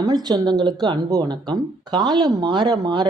தமிழ் சொந்தங்களுக்கு அன்பு வணக்கம். காலம் மாற மாற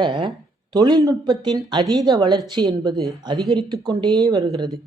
தொழில்நுட்பத்தின் அதீத வளர்ச்சி என்பது அதிகரித்து கொண்டே வருகிறது.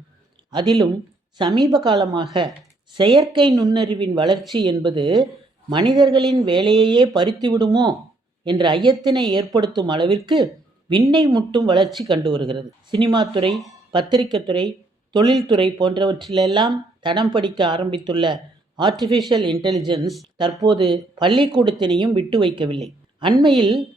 அதிலும் சமீப காலமாக செயற்கை நுண்ணறிவின் வளர்ச்சி என்பது மனிதர்களின் வேலையையே பறித்துவிடுமோ என்ற ஐயத்தினை ஏற்படுத்தும் அளவிற்கு விண்ணை முட்டும் வளர்ச்சி கண்டு வருகிறது. சினிமாத்துறை பத்திரிகைத்துறை தொழில்துறை போன்றவற்றிலெல்லாம் தடம் படிக்க ஆரம்பித்துள்ள ஆர்டிஃபிஷியல் இன்டெலிஜென்ஸ் தற்போது பள்ளிக்கூடத்தினையும் விட்டு வைக்கவில்லை. அண்மையில்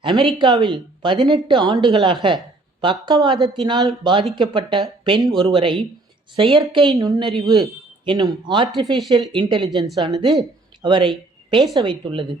அமெரிக்காவில் பதினெட்டு ஆண்டுகளாக பக்கவாதத்தினால் பாதிக்கப்பட்ட பெண் ஒருவரை செயற்கை நுண்ணறிவு என்னும் ஆர்டிஃபிஷியல் இன்டெலிஜென்ஸானது அவரை பேச வைத்துள்ளது.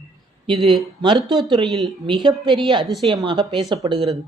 இது மருத்துவத்துறையில் மிகப்பெரிய அதிசயமாக பேசப்படுகிறது.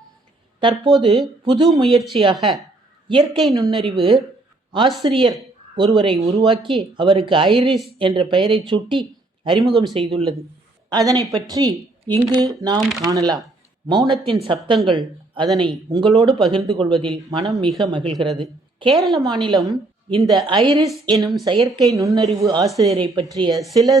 தற்போது புது முயற்சியாக இயற்கை நுண்ணறிவு ஆசிரியர் ஒருவரை உருவாக்கி அவருக்கு ஐரிஸ் என்ற பெயரை சூட்டி அறிமுகம் செய்துள்ளது. அதனை பற்றி இங்கு நாம் காணலாம். மௌனத்தின் சப்தங்கள் அதனை உங்களோடு பகிர்ந்து கொள்வதில் மனம் மிக மகிழ்கிறது. கேரள மாநிலம் இந்த ஐரிஸ் எனும் செயற்கை நுண்ணறிவு ஆசிரியரை பற்றிய சில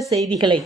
செய்திகளை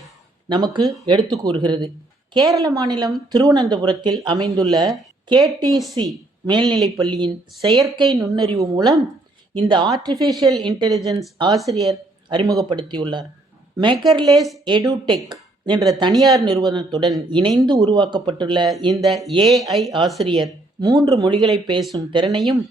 நமக்கு எடுத்து கூறுகிறது. கேரள மாநிலம் திருவனந்தபுரத்தில் அமைந்துள்ள கேடிசி மேல்நிலைப் பள்ளியின் செயற்கை நுண்ணறிவு மூலம் இந்த ஆர்டிஃபிஷியல் இன்டெலிஜென்ஸ் ஆசிரியர் அறிமுகப்படுத்தியுள்ளார். மெக்கர்லேஸ் எடுடெக் என்ற தனியார் நிறுவனத்துடன் இணைந்து உருவாக்கப்பட்டுள்ள இந்த ஏஐ ஆசிரியர் மூன்று மொழிகளை பேசும் திறனையும்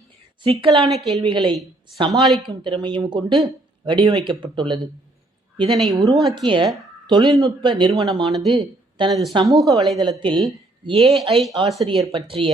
சிக்கலான கேள்விகளை சமாளிக்கும் திறமையும் கொண்டு வடிவமைக்கப்பட்டுள்ளது. இதனை உருவாக்கிய தொழில்நுட்ப நிறுவனமானது தனது சமூக வலைதளத்தில் ஏஐ ஆசிரியர் பற்றிய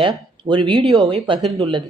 ஒரு வீடியோவை பகிர்ந்துள்ளது.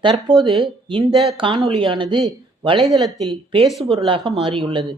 தற்போது இந்த காணொளியானது வலைதளத்தில் பேசுபொருளாக மாறியுள்ளது.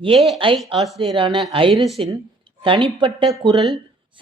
ஏஐ ஆசிரியரான ஐரிஸின் தனிப்பட்ட குரல்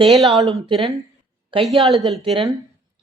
செயலாளும் திறன் கையாளுதல் திறன்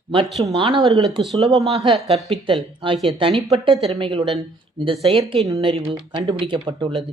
மற்றும் மாணவர்களுக்கு சுலபமாக கற்பித்தல் ஆகிய தனிப்பட்ட திறமைகளுடன் இந்த செயற்கை நுண்ணறிவு கண்டுபிடிக்கப்பட்டுள்ளது.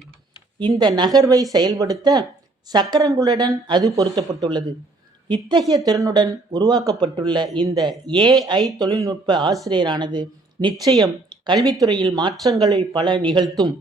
இந்த நகர்வை செயல்படுத்த சக்கரங்களுடன் அது பொருத்தப்பட்டுள்ளது. இத்தகைய திறனுடன் உருவாக்கப்பட்டுள்ள இந்த ஏஐ தொழில்நுட்ப ஆசிரியரானது நிச்சயம் கல்வித்துறையில் மாற்றங்களை பல நிகழ்த்தும்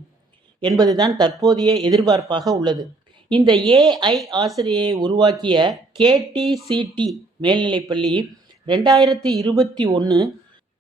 என்பதுதான் தற்போதைய எதிர்பார்ப்பாக உள்ளது. இந்த ஏஐ ஆசிரியை உருவாக்கிய கேடிசிடி மேல்நிலைப்பள்ளி ரெண்டாயிரத்தி இருபத்தி ஒன்று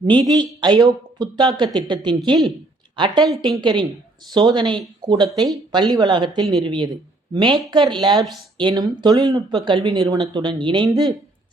நிதி அயோக் புத்தாக்க திட்டத்தின் கீழ் அடல் டிங்கரிங் சோதனை கூடத்தை பள்ளி வளாகத்தில் நிறுவியது. மேக்கர் லேப்ஸ் எனும் தொழில்நுட்ப கல்வி நிறுவனத்துடன் இணைந்து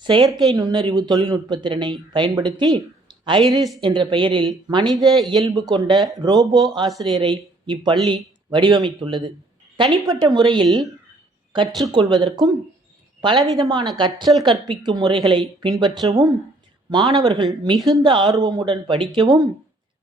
செயற்கை நுண்ணறிவு தொழில்நுட்ப திறனை பயன்படுத்தி ஐரிஸ் என்ற பெயரில் மனித இயல்பு கொண்ட ரோபோ ஆசிரியரை இப்பள்ளி வடிவமைத்துள்ளது. தனிப்பட்ட முறையில் கற்றுக்கொள்வதற்கும் பலவிதமான கற்றல் கற்பிக்கும் முறைகளை பின்பற்றவும் மாணவர்கள் மிகுந்த ஆர்வமுடன் படிக்கவும்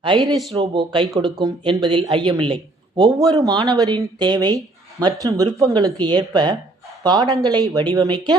ஐரிஸ் ரோபோ கை கொடுக்கும் என்பதில் ஐயமில்லை. ஒவ்வொரு மாணவரின் தேவை மற்றும் விருப்பங்களுக்கு ஏற்ப பாடங்களை வடிவமைக்க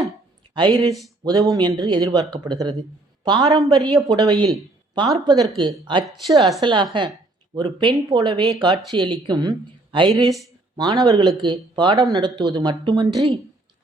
ஐரிஸ் உதவும் என்று எதிர்பார்க்கப்படுகிறது. பாரம்பரிய புடவையில் பார்ப்பதற்கு அச்சு அசலாக ஒரு பெண் போலவே காட்சியளிக்கும் ஐரிஸ் மாணவர்களுக்கு பாடம் நடத்துவது மட்டுமன்றி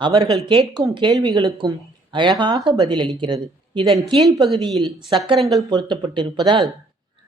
அவர்கள் கேட்கும் கேள்விகளுக்கும் அழகாக பதிலளிக்கிறது. இதன் கீழ்ப்பகுதியில் சக்கரங்கள் பொருத்தப்பட்டிருப்பதால்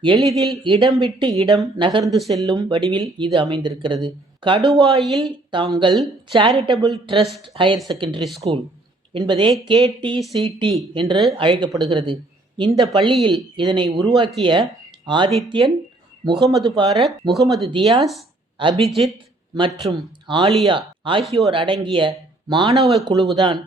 எளிதில் இடம் விட்டு இடம் நகர்ந்து செல்லும் வடிவில் இது அமைந்திருக்கிறது. கடுவாயில் Thangal charitable trust higher secondary school என்பதே கேடிசிடி என்று அழைக்கப்படுகிறது. இந்த பள்ளியில் இதனை உருவாக்கிய ஆதித்யன் முகமது பாரக் முகமது தியாஸ் அபிஜித் மற்றும் ஆலியா ஆகியோர் அடங்கிய மாணவ குழுவுதான்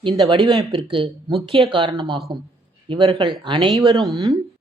இந்த வடிவமைப்பிற்கு முக்கிய காரணமாகும். இவர்கள் அனைவரும்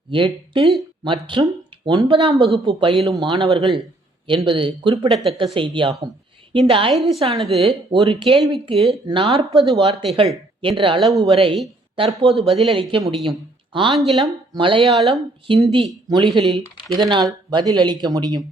எட்டு மற்றும் ஒன்பதாம் வகுப்பு பயிலும் மாணவர்கள் என்பது குறிப்பிடத்தக்க செய்தியாகும். இந்த ஐரிஸ் ஆனது ஒரு கேள்விக்கு நாற்பது வார்த்தைகள் என்ற அளவு வரை தற்போது பதிலளிக்க முடியும். ஆங்கிலம் மலையாளம் ஹிந்தி மொழிகளில் இதனால் பதிலளிக்க முடியும்.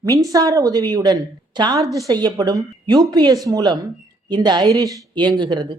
மின்சார உதவியுடன் சார்ஜ் செய்யப்படும் யூபிஎஸ் மூலம் இந்த ஐரிஷ் இயங்குகிறது.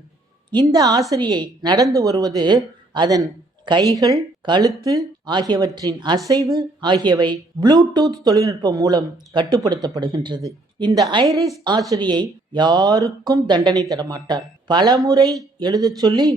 இந்த ஆசிரியை நடந்து வருவது அதன் கைகள் கழுத்து ஆகியவற்றின் அசைவு ஆகியவை ப்ளூடூத் தொழில்நுட்பம் மூலம் கட்டுப்படுத்தப்படுகின்றது. இந்த ஐரிஸ் ஆசிரியை யாருக்கும் தண்டனை தரமாட்டார். பலமுறை எழுதச் சொல்லி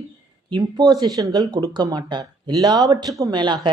இம்போசிஷன்கள் கொடுக்க மாட்டார். எல்லாவற்றுக்கும் மேலாக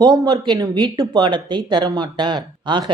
ஹோம்ஒர்க் எனும் வீட்டு பாடத்தை தரமாட்டார். ஆக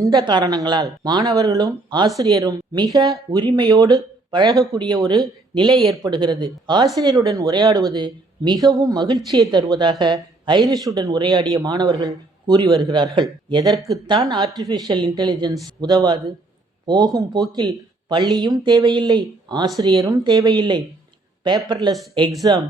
இந்த காரணங்களால் மாணவர்களும் ஆசிரியரும் மிக உரிமையோடு பழகக்கூடிய ஒரு நிலை ஏற்படுகிறது. ஆசிரியருடன் உரையாடுவது மிகவும் மகிழ்ச்சியை தருவதாக ஐரிஷுடன் உரையாடிய மாணவர்கள் கூறி வருகிறார்கள். எதற்குத்தான் ஆர்டிஃபிஷியல் இன்டெலிஜென்ஸ் உதவாது? போகும் போக்கில் பள்ளியும் தேவையில்லை ஆசிரியரும் தேவையில்லை. பேப்பர்லெஸ் எக்ஸாம்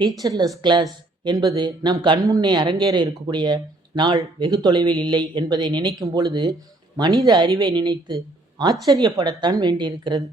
டீச்சர்லெஸ் கிளாஸ் என்பது நம் கண்முன்னே அரங்கேற இருக்கக்கூடிய நாள் வெகு தொலைவில் இல்லை என்பதை நினைக்கும் பொழுது மனித அறிவை நினைத்து ஆச்சரியப்படத்தான் வேண்டியிருக்கிறது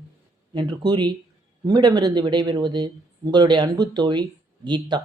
என்று கூறி உம்மிடமிருந்து விடைபெறுவது உங்களுடைய அன்பு தோழி gitu.